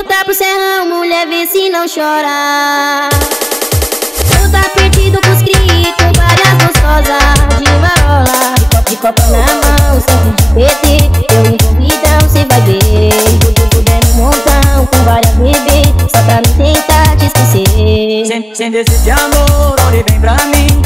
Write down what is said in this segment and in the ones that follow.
voltar pro serrão, mulher, vê se não chora. Tu tá perdido com os cri, com várias gostosas de marola. De copo na mão, sempre de PT Eu em convidão, cê vai ver. Tudo dando um montão, com várias bebês Só pra não tentar te esquecer. Sem, sem desejo amor, olhe vem pra mim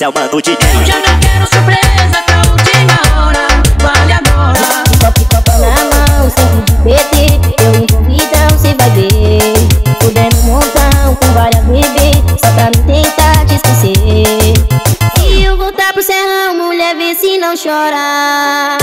Esse, é o mano DJ Eu já não quero surpresa pra última hora Vale agora De copo, de copo na mão, sempre de PT Eu em convidão, cê vai ver. Fudendo um montão, com várias bebês Só pra não tentar te esquecer. Se eu voltar pro serrão, mulher, vê se não chora.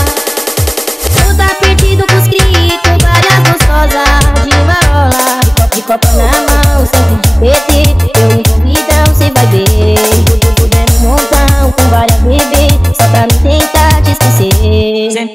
Tu tá perdido com os cri, com várias gostosas de marola De copo, de copo na mão,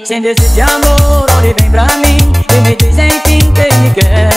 sem, sem desejo amor, olhe vem pra mim E me diz enfim que me quer.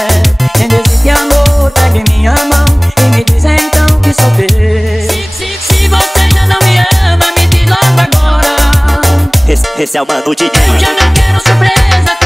Sem desejo amor, pegue minha mão E me diz então que sou teu. Se, se, se você ainda não me ama, me diz logo agora. Esse, esse é o mano DJ Eu já não quero surpresa